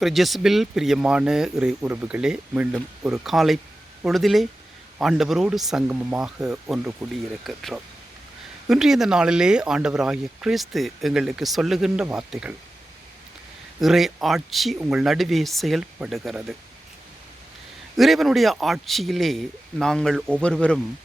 பிரஜஸ்பில் பிரியமான இறை உறவுகளே மீண்டும் ஒரு காலை பொழுதிலே ஆண்டவரோடு சங்கமமாக ஒன்று கூடியிருக்கின்றோம் இன்றைய இந்த நாளிலே ஆண்டவராகிய கிறிஸ்து எங்களுக்கு சொல்லுகின்ற வார்த்தைகள் இறை ஆட்சி உங்கள் நடுவே செயல்படுகிறது. இறைவனுடைய ஆட்சியிலே நாங்கள் ஒவ்வொருவரும்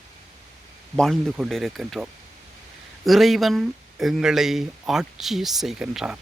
வாழ்ந்து கொண்டிருக்கின்றோம். இறைவன் எங்களை ஆட்சி செய்கின்றார்.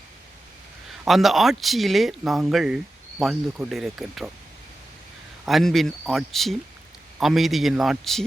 அந்த ஆட்சியிலே நாங்கள் வாழ்ந்து கொண்டிருக்கின்றோம். அன்பின் ஆட்சி அமைதியின் ஆட்சி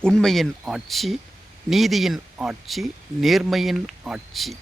உண்மையின் ஆட்சி நீதியின் ஆட்சி நேர்மையின் ஆட்சி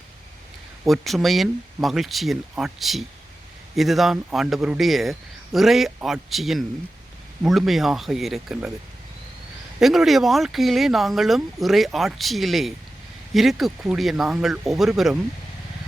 ஒற்றுமையின் மகிழ்ச்சியின் ஆட்சி. இதுதான் ஆண்டவருடைய இறை ஆட்சியின் முழுமையாக இருக்கின்றது. எங்களுடைய வாழ்க்கையிலே நாங்களும் இறை ஆட்சியிலே இருக்கக்கூடிய நாங்கள் ஒவ்வொருவரும்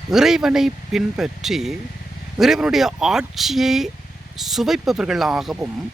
இறைவனை பின்பற்றி இறைவனுடைய ஆட்சியை சுவைப்பவர்களாகவும்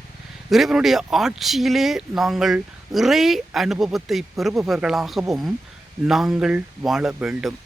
இறைவனுடைய ஆட்சியிலே நாங்கள் இறை அனுபவத்தை பெறுபவர்களாகவும் நாங்கள் வாழ வேண்டும்.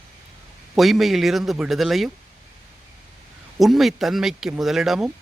பொய்மையிலிருந்து விடுதலையும் உண்மை தன்மைக்கு முதலிடமும்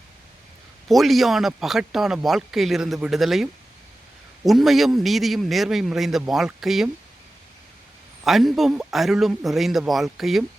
போலியான பகட்டான வாழ்க்கையிலிருந்து விடுதலையும் உண்மையும் நீதியும் நேர்மையும் நிறைந்த வாழ்க்கையும் அன்பும் அருளும் நிறைந்த வாழ்க்கையும்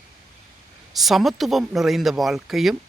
சமத்துவம் நிறைந்த வாழ்க்கையும்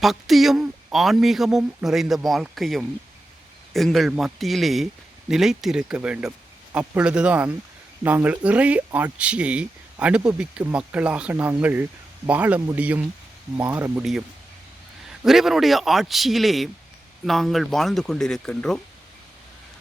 பக்தியும் ஆன்மீகமும் நிறைந்த வாழ்க்கையும் எங்கள் மத்தியிலே நிலைத்திருக்க வேண்டும். அப்பொழுதுதான் நாங்கள் இறை ஆட்சியை அனுபவிக்கும் மக்களாக நாங்கள் வாழ முடியும் மாற முடியும். இறைவனுடைய ஆட்சியிலே நாங்கள் வாழ்ந்து கொண்டிருக்கின்றோம்.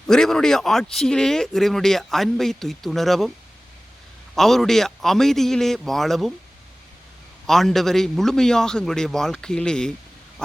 இறைவனுடைய ஆட்சியிலே இறைவனுடைய அன்பை துய்த்துணரவும் அவருடைய அமைதியிலே வாழவும் ஆண்டவரை முழுமையாக எங்களுடைய வாழ்க்கையிலே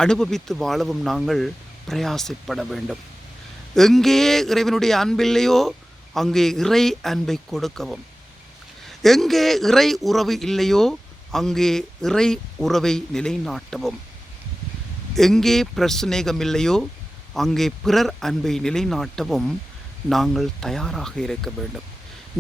அனுபவித்து வாழவும் நாங்கள் பிரயாசப்பட வேண்டும். எங்கே இறைவனுடைய அன்பில்லையோ அங்கே இறை அன்பை கொடுக்கவும். எங்கே இறை உறவு இல்லையோ அங்கே இறை உறவை நிலைநாட்டவும். எங்கே பிரசனேகம் இல்லையோ அங்கே பிறர் அன்பை நிலைநாட்டவும் நாங்கள் தயாராக இருக்க வேண்டும்.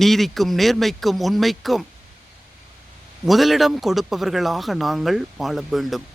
நீதிக்கும் நேர்மைக்கும் உண்மைக்கும் முதலிடம் கொடுப்பவர்களாக நாங்கள் வாழ வேண்டும்.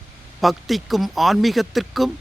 பக்திக்கும் ஆன்மீகத்திற்கும்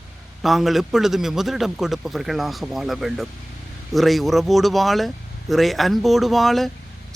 நாங்கள் எப்பொழுதுமே முதலிடம் கொடுப்பவர்களாக வாழ வேண்டும். இறை உறவோடு வாழ இறை அன்போடு வாழ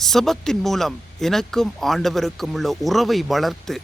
சபத்தின் மூலம் எனக்கும் ஆண்டவருக்கும் உள்ள உறவை வளர்த்து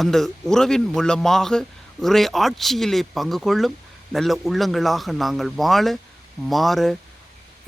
அந்த உறவின் மூலமாக இறை ஆட்சியிலே பங்கு கொள்ளும் நல்ல உள்ளங்களாக நாங்கள் வாழ மாற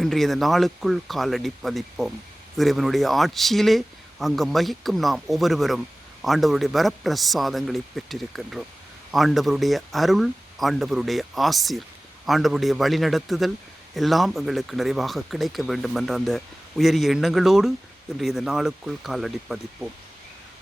இன்றைய நாளுக்குள் காலடி பதிப்போம். இறைவனுடைய ஆட்சியிலே அங்கு மகிக்கும் நாம் ஒவ்வொருவரும் ஆண்டவருடைய வரப்பிரசாதங்களை பெற்றிருக்கின்றோம். ஆண்டவருடைய அருள் ஆண்டவருடைய ஆசிர் ஆண்டவருடைய வழிநடத்துதல் எல்லாம் எங்களுக்கு நிறைவாக கிடைக்க வேண்டும் என்ற அந்த உயரிய எண்ணங்களோடு இன்று இந்த நாளுக்குள் காலடி பதிப்போம்.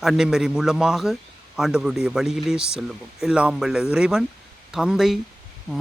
அன்னிமரி மூலமாக ஆண்டவருடைய வழியிலே செல்லுவோம். எல்லாம் வல்ல இறைவன் தந்தை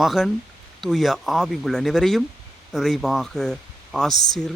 மகன் தூய ஆவிங்குள் அனைவரையும் நிறைவாக ஆசிர்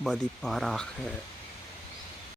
மதிப்பாராக